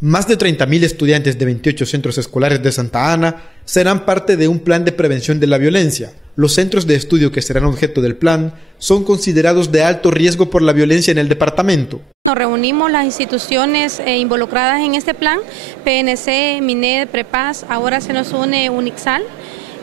Más de 30.000 estudiantes de 28 centros escolares de Santa Ana serán parte de un plan de prevención de la violencia. Los centros de estudio que serán objeto del plan son considerados de alto riesgo por la violencia en el departamento. Nos reunimos las instituciones eh, involucradas en este plan, PNC, MINED, Prepaz, ahora se nos une Unixal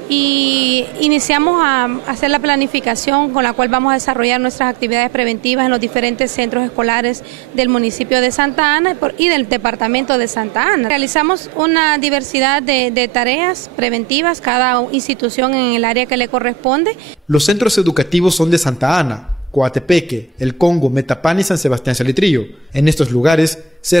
y iniciamos a hacer la planificación con la cual vamos a desarrollar nuestras actividades preventivas en los diferentes centros escolares del municipio de Santa Ana y del departamento de Santa Ana. Realizamos una diversidad de, tareas preventivas, cada institución en el área que le corresponde. Los centros educativos son de Santa Ana, Coatepeque, El Congo, Metapán y San Sebastián Salitrillo. En estos lugares se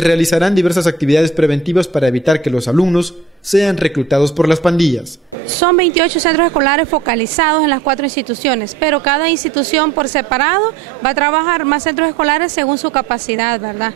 realizarán diversas actividades preventivas para evitar que los alumnos sean reclutados por las pandillas. Son 28 centros escolares focalizados en las cuatro instituciones, pero cada institución por separado va a trabajar más centros escolares según su capacidad, ¿verdad?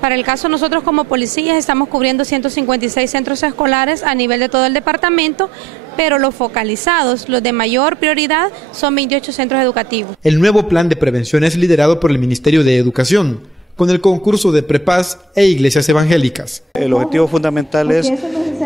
Para el caso nosotros como policías estamos cubriendo 156 centros escolares a nivel de todo el departamento, pero los focalizados, los de mayor prioridad, son 28 centros educativos. El nuevo plan de prevención es liderado por el Ministerio de Educación, con el concurso de Prepaz e iglesias evangélicas. El objetivo fundamental es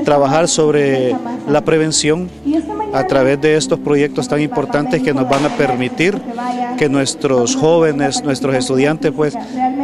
trabajar sobre la prevención a través de estos proyectos tan importantes que nos van a permitir que nuestros jóvenes, nuestros estudiantes, pues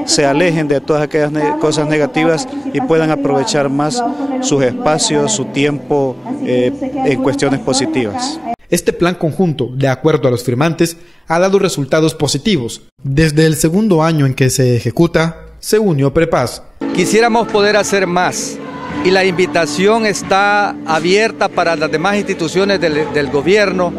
se alejen de todas aquellas cosas negativas y puedan aprovechar más sus espacios, su tiempo eh, en cuestiones positivas. Este plan conjunto, de acuerdo a los firmantes, ha dado resultados positivos. Desde el segundo año en que se ejecuta, se unió Prepaz. Quisiéramos poder hacer más y la invitación está abierta para las demás instituciones del, gobierno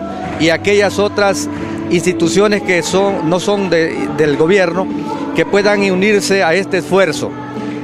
y aquellas otras instituciones que son, no son del gobierno que puedan unirse a este esfuerzo,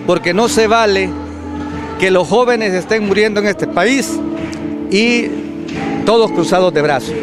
porque no se vale que los jóvenes estén muriendo en este país y todos cruzados de brazos.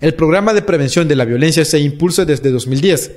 El programa de prevención de la violencia se impulsa desde 2010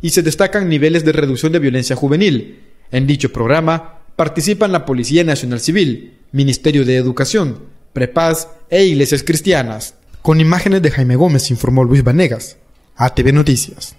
y se destacan niveles de reducción de violencia juvenil. En dicho programa participan la Policía Nacional Civil, Ministerio de Educación, Prepaz e iglesias cristianas. Con imágenes de Jaime Gómez informó Luis Vanegas, ATV Noticias.